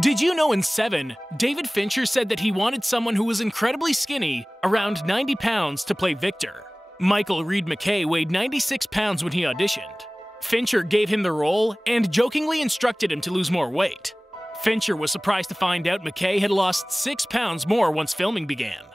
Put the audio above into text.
Did you know in Seven, David Fincher said that he wanted someone who was incredibly skinny, around 90 pounds, to play Victor? Michael Reid MacKay weighed 96 pounds when he auditioned. Fincher gave him the role and jokingly instructed him to lose more weight. Fincher was surprised to find out MacKay had lost 6 pounds more once filming began.